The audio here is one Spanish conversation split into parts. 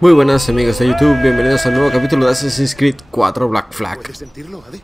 Muy buenas amigos de YouTube, bienvenidos al nuevo capítulo de Assassin's Creed 4 Black Flag. ¿Puedes sentirlo, Ade?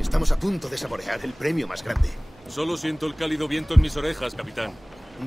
Estamos a punto de saborear el premio más grande. Solo siento el cálido viento en mis orejas, capitán.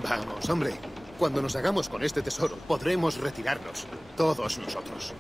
Vamos, hombre. Cuando nos hagamos con este tesoro, podremos retirarnos. Todos nosotros.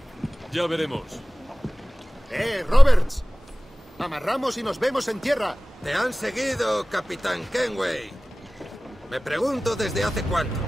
Ya veremos. ¡Eh, Roberts! Amarramos y nos vemos en tierra. Te han seguido, Capitán Kenway. Me pregunto desde hace cuánto.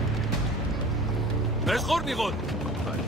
¡Es Hornigon!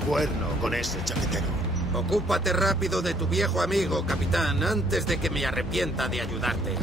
Cuerno con ese chaquetero. Ocúpate rápido de tu viejo amigo, capitán, antes de que me arrepienta de ayudarte.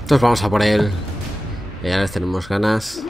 Entonces vamos a por él. Ya les tenemos ganas.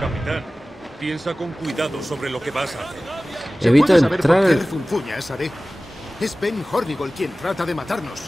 Capitán, piensa con cuidado sobre lo que vas a hacer. Evita ¿Puedes saber por qué entrar Ade? Es Ben Hornigol quien trata de matarnos.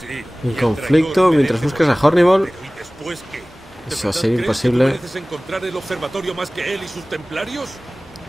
Sí. el conflicto mientras buscas a ¿y después qué? ¿De Eso va a verdad ser crees que imposible. mereces encontrar el observatorio más que él y sus templarios?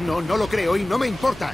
No, no lo creo y no me importa.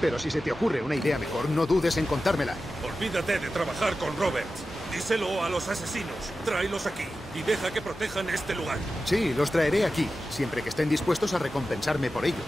Pero si se te ocurre una idea mejor, no dudes en contármela. Olvídate de trabajar con Roberts. Díselo a los asesinos. Tráelos aquí y deja que protejan este lugar. Sí, los traeré aquí, siempre que estén dispuestos a recompensarme por ello.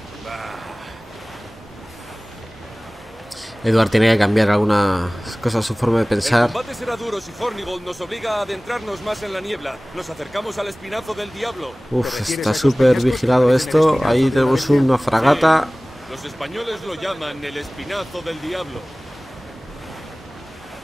Edward tiene que cambiar algunas cosas su forma de El pensar. combate será duro si Hornigold nos obliga a adentrarnos más en la niebla. Nos acercamos al espinazo del diablo. Uf, ¿Te refieres a está súper vigilado el esto. Ahí de tenemos una fragata. Los españoles lo llaman el espinazo del diablo.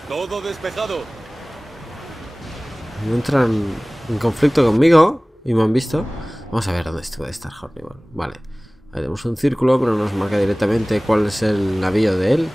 Todo despejado. No entran en conflicto conmigo y me han visto. Vamos a ver dónde puede estar Hornival. Vale. Ahí tenemos un círculo, pero nos marca directamente cuál es el navío de él.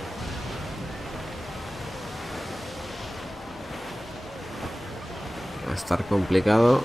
Va a estar complicado.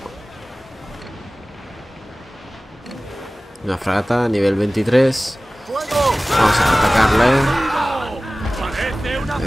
Una fragata, nivel 23. Vamos a atacarle.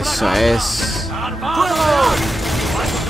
Eso es.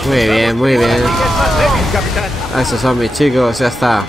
Muy bien, muy bien. Esos son mis chicos, ya está.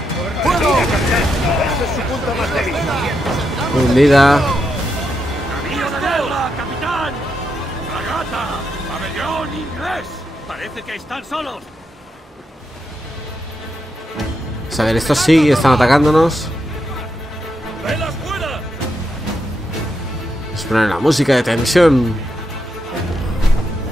Hundida. ¡Navío de guerra, capitán! ¡Fragata! ¡Pabellón inglés! Parece que están solos. Vamos a ver, estos sí están atacándonos. A poner la música de tensión.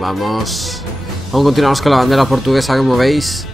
Vamos. Aún continuamos con la bandera portuguesa, como veis.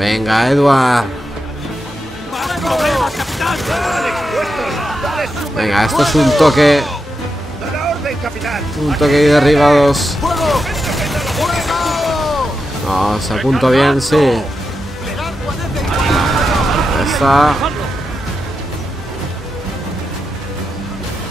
Venga, Edward. Venga, esto es un toque. Un toque y derribados. No, se apunta bien, sí. Ya está.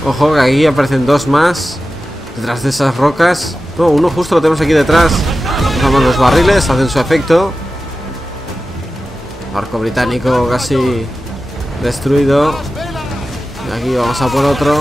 Ojo, que aquí aparecen dos más. Detrás de esas rocas. No, uno justo lo tenemos aquí detrás. Vamos los barriles, hacen su efecto. Barco británico casi destruido. Y aquí vamos a por otro.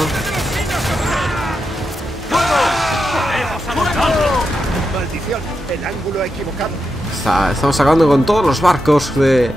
El ángulo equivocado. Estamos acabando con todos los barcos de,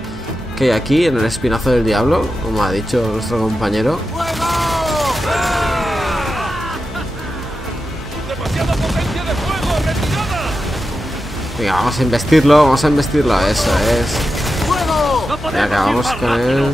que hay aquí en el espinazo del diablo, como ha dicho nuestro compañero. Venga, vamos a investirlo, vamos a investirlo, eso es. Podemos acabamos ir con él.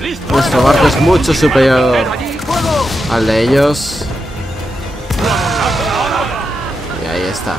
¡Listo! Nuestro barco es mucho superior al de ellos. Y ahí está.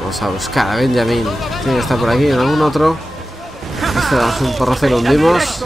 Vamos a buscar a Benjamin. Tiene que estar por aquí, en algún otro. Este damos un porrazo y lo hundimos.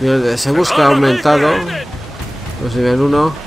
Nivel de se busca aumentado. Pues nivel 1.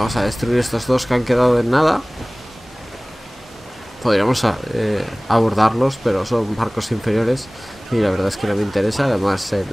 Vamos a destruir estos dos que han quedado en nada. Podríamos eh, abordarlos, pero son barcos inferiores. Y la verdad es que no me interesa. Además, el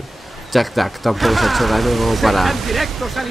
Jack Duck tampoco se ha hecho daño como para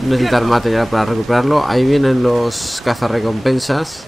necesitar material para recuperarlo. Ahí vienen los cazarrecompensas.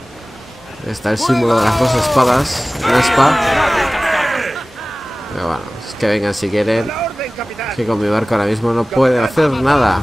Está el símbolo de las dos espadas. Una espada. Pero bueno, es que vengan si quieren. Que con mi barco ahora mismo no puede hacer nada.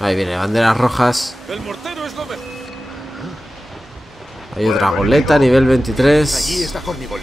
Ahí viene, banderas rojas. El mortero es lo mejor. Hay otra goleta, nivel Allí 23. está Hornigold.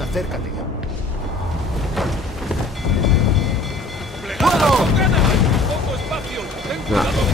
Acércate. ¡Plegad! ¡Gana!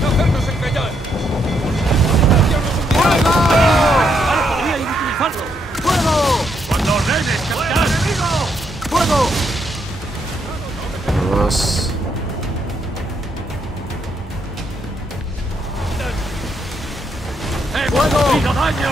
Daño!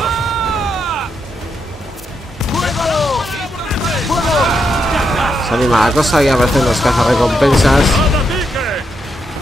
¡Fuego! Se anima la cosa y aparecen los cazarrecompensas.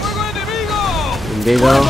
¡Fuego! Hundido.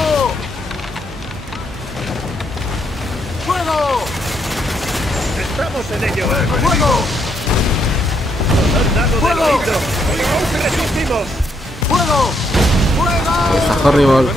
¡Fuego! ¡Estamos en ello! ¡Fuego! ¡Han dado de ¡Fuego! ¡Fuego! ¡Fuego! está Horrible.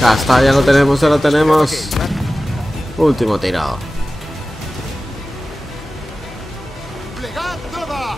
Ya está, ya lo tenemos, ya lo tenemos. Último tirado. ¡Plegad toda!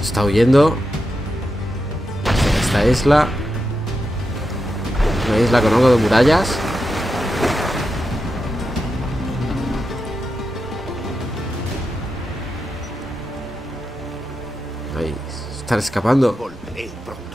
Está huyendo. Esta isla. Una isla con algo de murallas. Ahí, están escapando. Volveré pronto.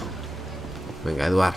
Venga, Eduard.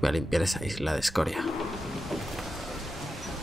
Voy a limpiar esa isla de escoria.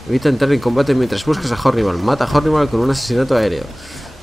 Evita entrar en combate mientras buscas a Horrible. Mata a Horrible con un asesinato aéreo.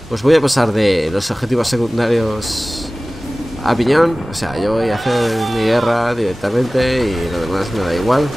Pues voy a pasar de los objetivos secundarios a piñón. O sea, yo voy a hacer mi guerra directamente y lo demás me da igual.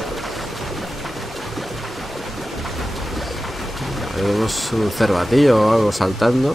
Vemos un cervatillo o algo saltando.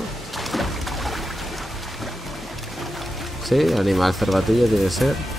Sí, animal cervatillo tiene que ser.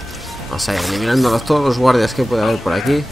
Vamos a ir eliminando a todos los guardias que puede haber por aquí.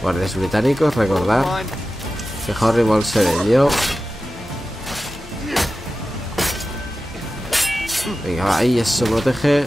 Guardias británicos, recordar que Horrible se vendió. Venga, va, ahí eso protege.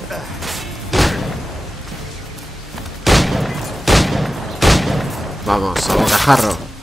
Vamos, a bocajarro.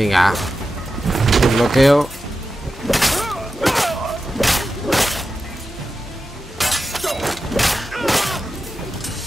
Venga. Un bloqueo.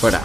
Fuera.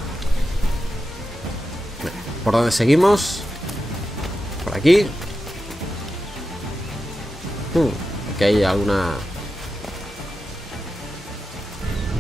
¿Por dónde seguimos? Por aquí. Hmm, aquí hay alguna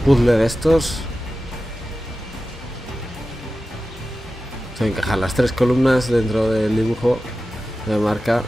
puzzle de estos. Tengo que encajar las tres columnas dentro del dibujo de marca.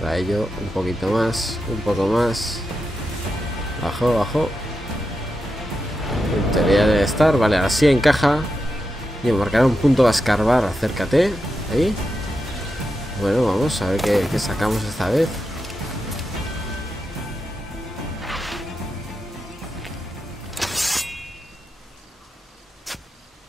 Para ello, un poquito más, un poco más. Bajo, bajo. En teoría debe estar, vale, así encaja. Y marcará un punto a escarbar, acércate. Ahí. Bueno, vamos a ver qué, qué sacamos esta vez.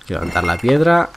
Levantar la piedra.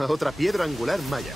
otra piedra angular maya.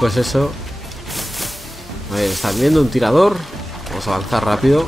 Pues eso. A ver, están viendo un tirador. Vamos a avanzar rápido.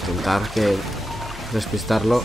Intentar que despistarlo.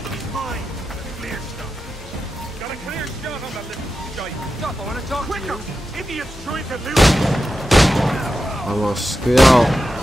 Got a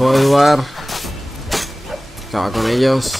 Eduard. Acaba con ellos.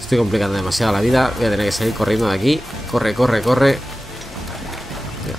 Estoy complicando demasiado la vida. Voy a tener que salir corriendo de aquí. Corre, corre, corre.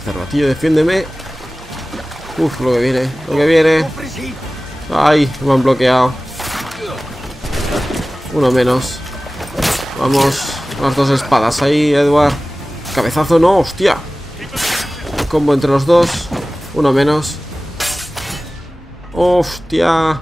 Cervatillo, defiéndeme. Uf, lo que viene, lo que viene. Ay, me han bloqueado. Uno menos. Vamos. Las dos espadas ahí, Edward. Cabezazo no, hostia. Combo entre los dos. Uno menos. Hostia.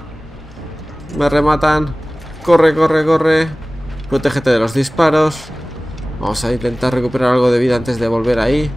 Me rematan. Corre, corre, corre. Protégete de los disparos. Vamos a intentar recuperar algo de vida antes de volver ahí.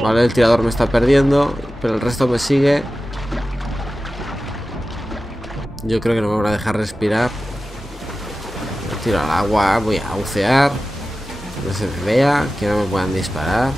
Vale, el tirador me está perdiendo, pero el resto me sigue. Yo creo que no me van a dejar respirar. Me tiro al agua, voy a bucear. Que no se me vea, que no me puedan disparar.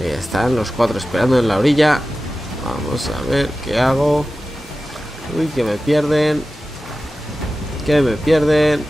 Ahí están los cuatro esperando en la orilla. Vamos a ver qué hago. Uy, que me pierden. Que me pierden.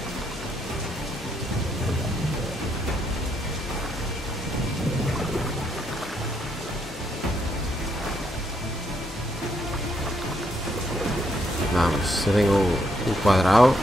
Vamos, tengo un, cuadrado.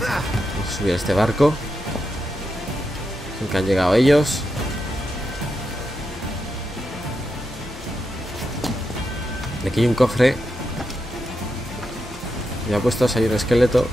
Vamos a subir este barco. En que han llegado ellos. Aquí hay un cofre. Ya puestos hay un esqueleto.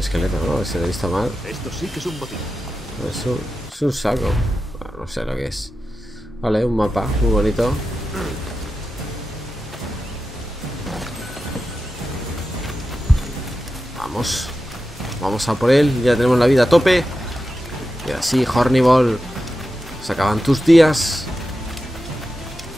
Esqueleto, ¿no? Se lo he visto mal. Esto sí que es un botín. Es un, es un saco. Ah, No sé lo que es. Vale, un mapa muy bonito. Vamos. Vamos a por él. Ya tenemos la vida a tope. Y así, Horniball. Se acaban tus días.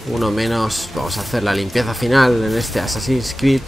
Uno menos. Vamos a hacer la limpieza final en este Assassin's Creed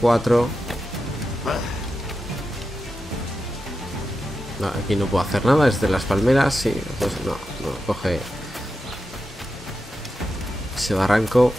4. No, aquí no puedo hacer nada, es de las palmeras, sí, pues no, no, coge ese barranco.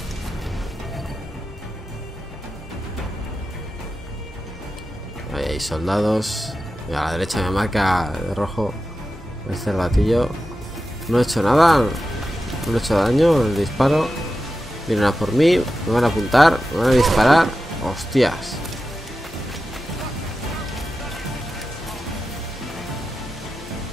Ahí hay soldados. Y a la derecha me marca de rojo el cervatillo. No he hecho nada, no he hecho daño, el disparo. Vienen a por mí, me van a apuntar, me van a disparar. Hostias.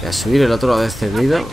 Voy a subir, el otro lo ha descendido.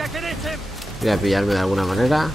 Voy a pillarme de alguna manera.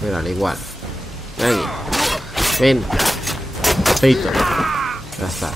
Pero al igual. Ven. Ven. Feito. Ya está.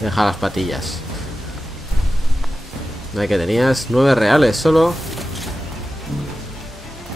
Deja las patillas. No hay que tenías nueve reales solo.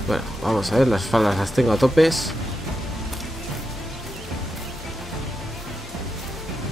Bueno, vamos a ver, las faldas las tengo a topes.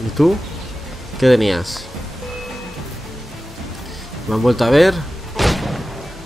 ¿Y tú? ¿Qué tenías? Me han vuelto a ver.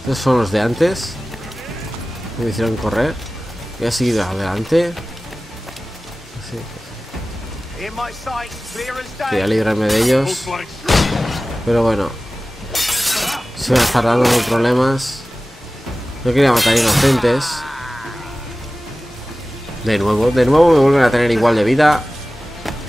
Estos son los de antes. Me hicieron correr. Voy a seguir adelante. Sí. Quería librarme de ellos. Pero bueno. Se a estar dando problemas. No quería matar inocentes. De nuevo, de nuevo me vuelven a tener igual de vida.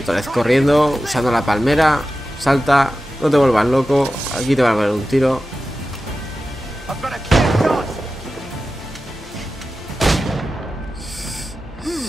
Otra vez corriendo, usando la palmera. Salta, no te vuelvas loco. Aquí te van a poner un tiro.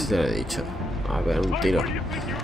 Te lo he dicho. A ver, un tiro.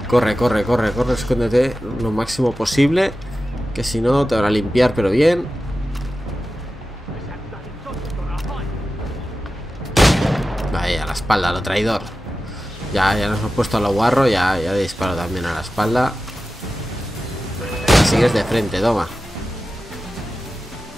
Corre, corre, corre, corre, escóndete lo máximo posible. Que si no, te van a limpiar, pero bien. Vaya, a la espalda, lo traidor. Ya, ya nos hemos puesto a lo guarro, ya, ya disparo también a la espalda. Ya sigues de frente, toma.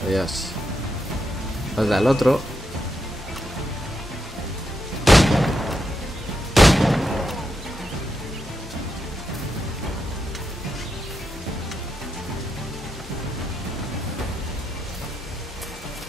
Adiós. Falta el otro.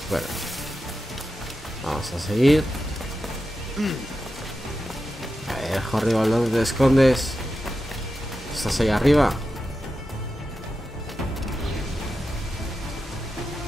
Bueno. Vamos a seguir. A ver, Horrible, ¿dónde te escondes? ¿Estás ahí arriba?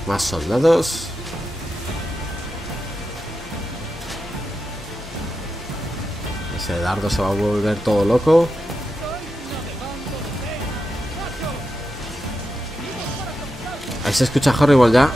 Más soldados. Ese dardo se va a volver todo loco. Ahí se escucha Horrible ya.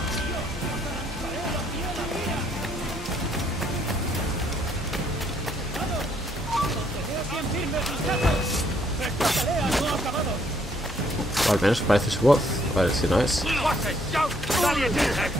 Menos parece su voz. A ver si no es.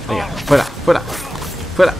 Venga, fuera, fuera, fuera.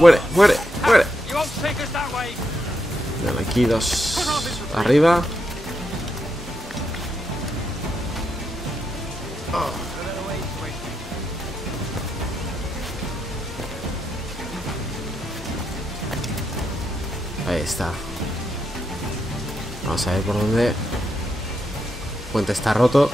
Muere, muere, muere. Bien, aquí dos arriba. Ahí está. Vamos a ver por dónde. Puente está roto.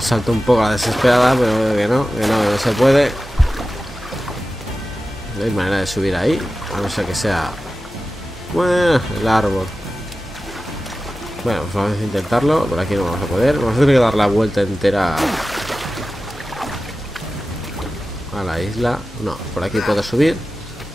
Salto un poco a la desesperada, pero que no, que no, que no se puede. No hay manera de subir ahí, a no ser que sea... El árbol. Bueno, pues vamos a intentarlo. Por aquí no vamos a poder. Vamos a tener que dar la vuelta entera a la isla. No, por aquí puedo subir.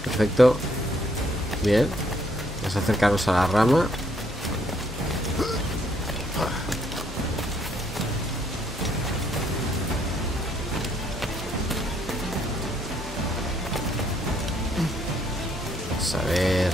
Perfecto. Bien. Vamos a acercarnos a la rama. Vamos a ver.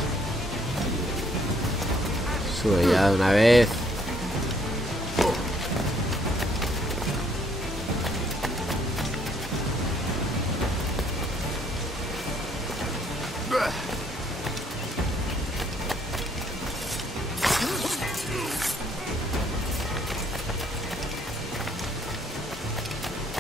Sube ya de una vez.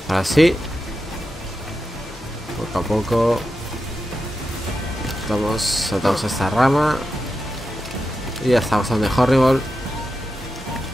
Ahora sí. Poco a poco. Estamos, saltamos esta rama. Y ya estamos donde Horrible.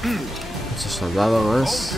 Mucho soldado más.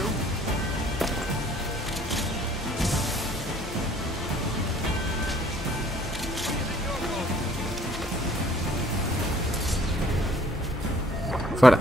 Fuera.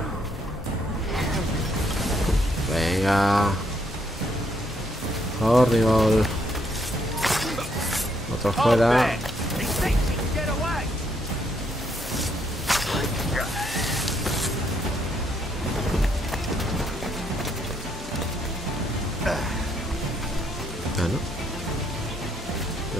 Venga. Horrible. Otro fuera.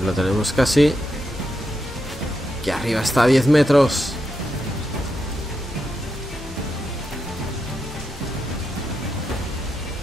Pues lo tenemos casi. Que arriba está a 10 metros.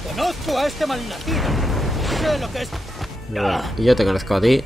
Conozco a este malnacido. Sé lo que es. Y yo te conozco a ti.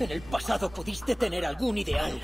En el pasado pudiste tener algún ideal.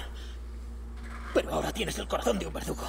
Pero ahora tienes el corazón de un verdugo.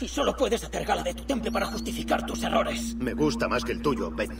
Y solo puedes hacer gala de tu temple para justificar tus errores. Me gusta más que el tuyo, Ben.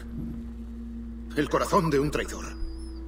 El corazón de un traidor.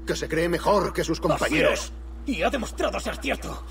Que se cree mejor que sus compañeros. Y ha demostrado ser cierto.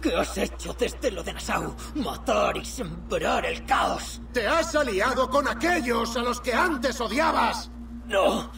¿Qué has hecho desde lo de Nassau? Matar y sembrar el caos. Te has aliado con aquellos a los que antes odiabas. No.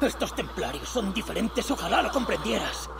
Estos templarios son diferentes, ojalá lo comprendieras.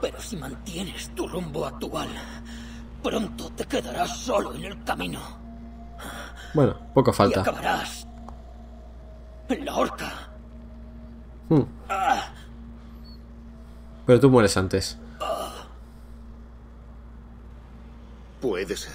Pero si mantienes tu rumbo actual, pronto te quedarás solo en el camino. Bueno, poco Y falta. acabarás en la horca. Hmm. Pero tú mueres antes. Puede ser.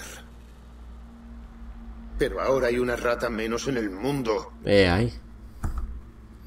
Pero ahora hay una rata menos en el mundo. Eh, ahí.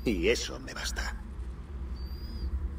Y eso me basta.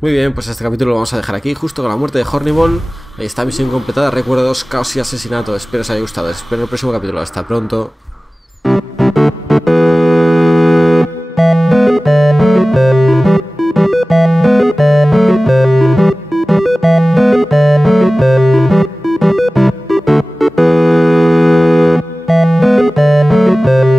Muy bien, pues este capítulo lo vamos a dejar aquí, justo con la muerte de Hornible. Ahí está, misión completada, recuerdos, caos y asesinato. Espero os haya gustado. Espero el próximo capítulo. Hasta pronto.